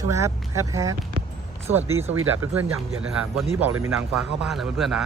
ชวบแฮปแฮปสวัสดีสวีดัตเพื่อนๆยำเย็นนะครับวันนี้บอกเลยมีนางฟ้าเข้าบ้านนะเพื่อนๆนะ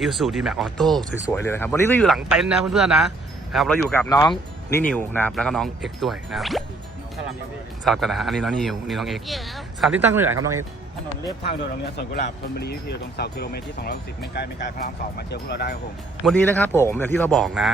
อิลสูดีแม็กออโต้สวยๆเลยนะครับ วันนี้เราอยู่หลังเต็นท์นะเพื่อนๆนะนะครับเราอยู่กับน้องนินิวนะครับแล้วก็น้องเอ็กซ์ด้วยนะครับสลับกันพี่สลับกันนะฮะอันนี้น้องนิวอันนี่น้องเอ็กซ์สถานที่ตั้งอยู่ไหนครับน้องเอ็กซ์ถนนเรียบทางด่วนโรงเรียนสวนกุหลาบชลบุรีที่อยู่ตรงเสากิโลเมตรที่210ไม่ไกลไม่ไกลพระรามสองมาเจอพวกเราได้ครับผมวันนี้นะครับผมอย่างที่เราบอกนะ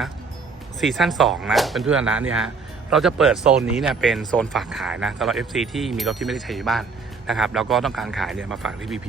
ซีซั่น2นะเพื่อนๆนะเนี่ยฮะ เราจะเปิดโซนนี้เนี่ยเป็นโซนฝากขายนะสำหรับ FC ที่มีรถที่ไม่ได้ใช้อยู่บ้านนะครับแล้วก็ต้องการขายเนี่ยมาฝากที่ PP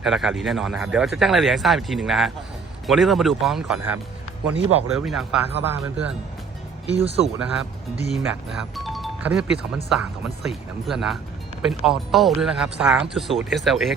ในราคาดีแน่นอนนะครับเดี๋ยวเราจะแจ้งรายละเอียดให้ทราบอีกทีหนึ่งนะฮะวันนี้เรามาดูพร้อมกันก่อนนะครับ วันนี้บอกเลยว่ามีนางฟ้าเข้าบ้านเพื่อนๆอี u ูนะครับ D Max นะครับคันนี้เป็นปี 2003 2004 นะเพื่อนนะ เป็นออโต้ด้วยนะครับ 3.0 SLX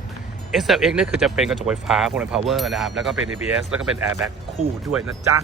SLX นี่คือจะเป็นกระจกไฟฟ้าพวงมาลัย power นะครับ แล้วก็เป็น ABS แล้วก็เป็น airbag คู่ด้วยนะจ๊ะ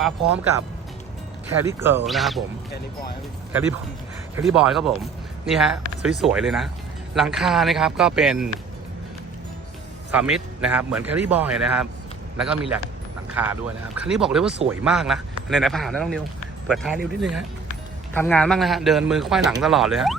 มาพร้อมกับ Carry Girl นะครับผมแคลิฟอร์นีแคลรี่บอยแคลรี่บอยครับผม นี่ฮะ สวย ๆ เลยนะ หลังคานะครับก็เป็นสามิดนะครับ เหมือนแคลรี่บอยนะครับ แล้วก็มีแหลกหลังคาด้วยนะครับ คันนี้บอกเลยว่าสวยมากนะไหนๆผ่านนะน้องนิว เปิดท้ายนิวนิดนึงฮะทำงานบ้างนะฮะ เดินมือควายหลังตลอดเลยฮะ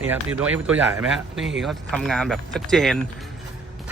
นี่ครับนิวน้องเอ็กซ์เป็นตัวใหญ่ไหมฮะ นี่ก็ทำงานแบบชัดเจน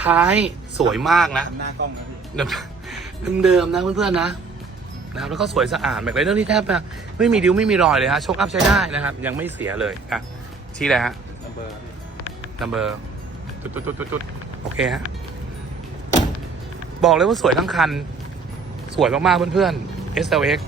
ท้ายสวยมากนะทำหน้ากล้องนะพี่ เดิมเดิมๆนะเพื่อนๆนะนะครับแล้วก็สวยสะอาดแบบไรเรื่องนี้แทบจะไม่มีดิ้วไม่มีรอยเลยฮะโชคอัพใช้ได้นะครับ ยังไม่เสียเลยอะชี้เลยฮะนัมเบอร์พี่ number จุดจุดจุดจุดจุดโอเคฮะบอกเลยว่าสวยทั้งคัน สวยมากๆเพื่อนๆ SLX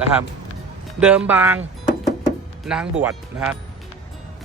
นะครับ เดิมบางนางบวชนะครับ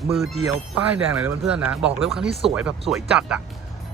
มือเดียวป้ายแดงเลยนะเพื่อนๆนะ บอกเลยว่าคันนี้สวยแบบสวยจัดอะ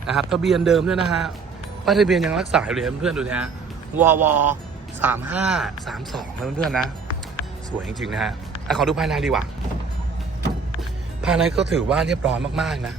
นะครับทะเบียนเดิมด้วยนะฮะ ป้ายทะเบียนยังรักษาอยู่เลยเพื่อนๆดูนะฮะววสามห้าสามสองนะเพื่อนๆนะ สวยจริงๆนะฮะอะขอดูภายในดีกว่า ภายในก็ถือว่าเรียบร้อยมากๆนะ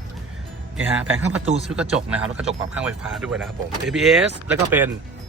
นี่ฮะแผงข้างประตูซื้อกระจกนะครับแล้วกระจกปรับข้างไฟฟ้าด้วยนะครับผม ABS แล้วก็เป็น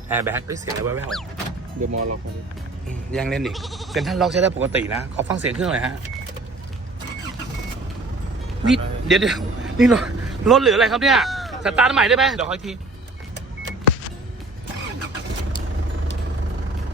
airbag ด้วยเสียงอะไรแว่วๆเดอะมอลล์ล็อกครับพี่อืมยังเล่นอีกเซ็นทรัลล็อกใช้ได้ปกตินะ ขอฟังเสียงเครื่องหน่อยฮะนี่เดี๋ยวเดี๋ยวนี่รถรถหรืออะไรครับเนี่ยสตาร์ทใหม่ได้ไหมเดี๋ยวขออีกที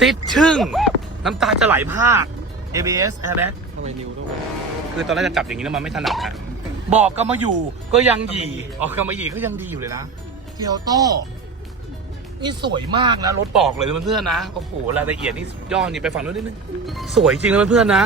ติดชึ่ง น้ำตาจะไหลภาค ABS airbag ทำไมนิวต้องคือตอนแรกจะจับอย่างนี้แล้วมันไม่ถนัดฮะบอกก็มาอยู่ก็ยังหยีออกก็มาหยีก็ยังดีอยู่เลยนะเกียวโต้นี่สวยมากนะ รถบอกเลยเพื่อนๆนะโอ้โหรายละเอียดนี่สุดยอดนี่ไปฝั่งนู้นนิดนึงสวยจริงนะเพื่อนๆนะ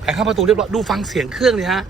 แผงข้างประตูเรียบร้อยดูฟังเสียงเครื่องนี่ฮะ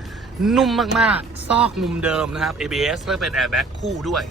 นุ่มมากๆ ซอกมุมเดิมนะครับ ABS แล้วก็เป็น airbag คู่ด้วย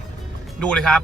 ดูเลยครับ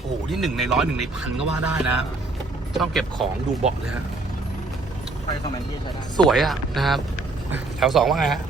โอ้โหนี่หนึ่งในร้อยหนึ่งในพันก็ว่าได้นะช่องเก็บของดูเบาะเลยฮะไฟสองแมนที่ใช้ได้สวยอะนะครับ แถวสองว่าไงฮะ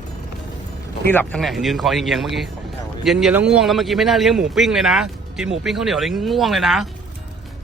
นี่หลับทั้งไหนยืนคอเอียงๆเมื่อกี้สองแถวเย็นๆแล้วง่วงแล้วเมื่อกี้ไม่น่าเลี้ยงหมูปิ้งเลยนะกินหมูปิ้งข้าวเหนียวเลยง่วงเลยนะ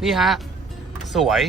นี่ฮะสวย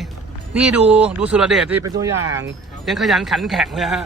นี่ดูดูสุรเดชที่เป็นตัวอย่าง ยังขยันขันแข็งเลยฮะ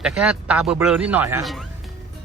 แต่แค่ตาเบลอๆนิดหน่อยฮะ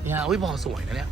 เนี่ยอุ้ยบอสวยนะเนี่ย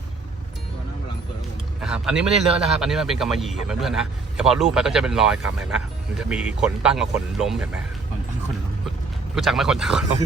นะครับอันนี้ไม่ได้เลอะนะครับ อันนี้มันเป็นกำมะหยี่เห็นไหมเพื่อนนะเดี๋ยวพอรูปไปก็จะเป็นรอยกำเห็นไหมมันจะมีขนตั้งกับขนล้มเห็นไหมคนตั้งคนน้องรู้จักไหมขนตั้งขนล้ม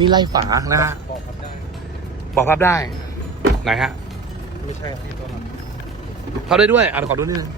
นี่ไล่ฝานะฮะบอกครับได้บอกภาพได้ไหนฮะไม่ใช่พี่ตัวนั้นเขาได้ด้วยอะขอดูนิดนึง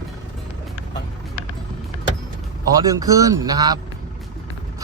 อ๋อดึงขึ้นนะครับ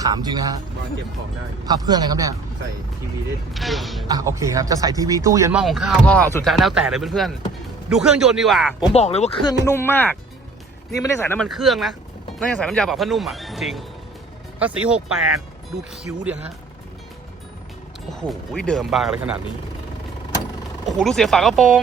ถามจริงนะฮะวางเก็บของได้ภาพเพื่อนอะไรครับเนี่ยใส่ทีวีได้เครื่องเลยอะโอเคครับจะใส่ทีวีตู้เย็นหม้อของข้าวก็สุดท้ายแล้วแต่เลยเพื่อนๆ ดูเครื่องยนต์ดีกว่า ผมบอกเลยว่าเครื่องนุ่มมาก นี่ไม่ได้ใส่น้ำมันเครื่องนะน่าจะใส่น้ำยาปรับผ้านุ่มอะ จริงภาษีหกแปดดูคิ้วเดียวฮะ โอ้โห เดิมบางอะไรขนาดนี้ โอ้โห ดูเสียงฝากระโปรง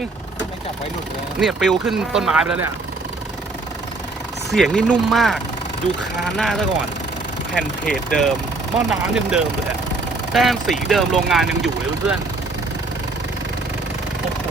ไม่จับไว้หลุดเลยเนี่ยปลิวขึ้นต้นไม้ไปแล้วเนี่ย เสียงนี่นุ่มมาก ดูคานหน้าซะก่อน แผ่นเพจเดิมหม้อน้ำยังเดิมเลยอะแต้มสีเดิมโรงงานยังอยู่เลยเพื่อนๆโอ้โห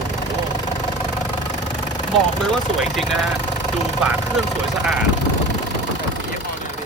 บอกเลยว่าสวยจริงนะฮะ ดูฝาเครื่องสวยสะอาด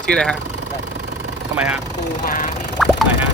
ชื่ออะไรฮะทำไมฮะ ปูมาไหนฮะ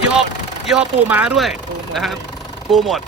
ยี่ห้อยี่ห้อปูม้าด้วยนะครับ ปูหมด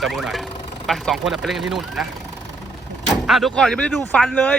จับมือหน่อย ไปสองคนอะไปเล่นกันที่นู่นนะ อะดูก่อนยังไม่ได้ดูฟันเลย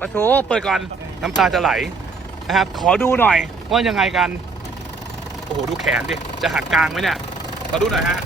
ปะโถเปิดก่อนน้ำตาจะไหลนะครับ ขอดูหน่อยว่ายังไงกัน โอ้โห ดูแขนดิ จะหักกลางไหมเนี่ย ขอดูหน่อยฮะ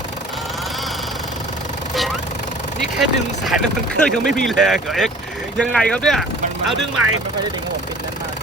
นี่แค่ดึงสายน้ำมันเครื่องยังไม่มีแรงเหรอเอ็กซ์ยังไงครับเนี่ย เอาดึงใหม่มันไม่ค่อยได้ดึงครับผมปิดแน่นมาก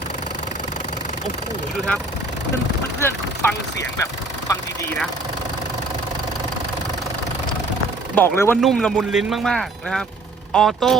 โอ้โห ดูครับ เพื่อนเพื่อนๆฟังเสียงแบบฟังดีๆนะ บอกเลยว่านุ่มละมุนลิ้นมากๆนะครับ ออโต้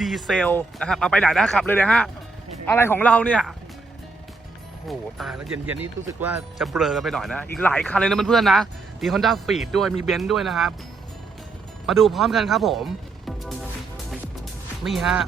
ดีเซลนะครับ เอาไปไหนนะขับเลยนะฮะ อะไรของเราเนี่ย โอ้โห ตายแล้วเย็นๆนี่รู้สึกว่าจะเบลอกันไปหน่อยนะ อีกหลายคันเลยนะเพื่อนๆนะ มี Honda f e e d ด้วย มีเบนซ์ด้วยนะครับ มาดูพร้อมกันครับผม นี่ฮะ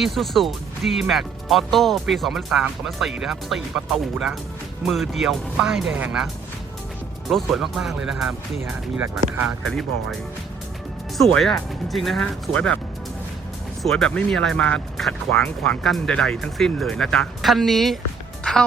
Isuzu D-Max Auto ปี 2003 2004 นะครับ 4 ประตูนะ มือเดียวป้ายแดงนะ รถสวยมาก ๆ เลยนะครับ นี่ฮะ มีแหลกหลังคาแคลรี่บอย สวยอะ่ะ จริง ๆ นะฮะ สวยแบบสวยแบบไม่มีอะไรมาขัดขวางขวางกั้นใด ๆ ทั้งสิ้นเลยนะจ๊ะ คันนี้เท่า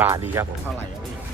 บาทดีครับผม เท่าไหร่ครับพี่หนึ่ง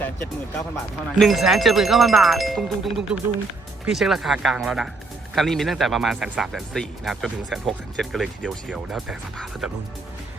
แสนเจ็ดหมื่นเก้าพันบาทเท่านั้น หนึ่งแสนเจ็ดหมื่นเก้าพันบาทตุงตุงตุงตุงตุงตุงพี่เช็คราคากลางแล้วนะคันนี้มีตั้งแต่ประมาณแสนสามแสนสี่นะครับจนถึงแสนหกแสนเจ็ดก็เลยทีเดียวเชียวแล้วแต่สภาพแล้วแต่รุ่น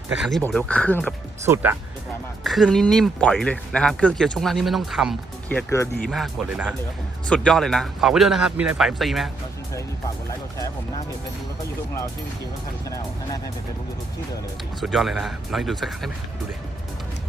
แต่คันนี้บอกเลยว่าเครื่องแบบสุดอะเรียบร้อยมากเครื่องนี่นิ่มปล่อยเลยนะครับเครื่องเกียร์ช่วงล่างนี่ไม่ต้องทำเกียร์เกิร์ดีมากหมดเลยนะเลยครับผมสุดยอดเลยนะฝากไว้ด้วยนะครับมีอะไรฝ่ายเอฟซีไหมเราเช่นเคยมีฝากกดไลค์กดแชร์ผมหน้าเพจเฟซบุ๊กแล้วก็ยูทูบของเราชื่อคิวและคาริชแนลหน้าเพจเฟซบุ๊กยูทูบชื่อเดิมเลยพี่สุดยอดเลยนะน้อยดูสักครั้งได้ไหมดูเด็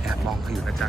แอบมองเขาอยู่นะจ๊ะ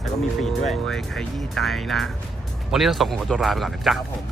แล้วก็มีฟีดด้วย โอ้ยใครยี่ใจนะ วันนี้เราส่งของตัวลาไปก่อนนะจ๊ะ ครับผม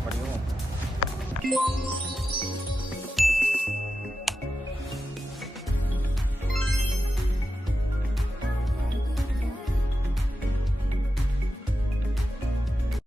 สวัสดีครับผม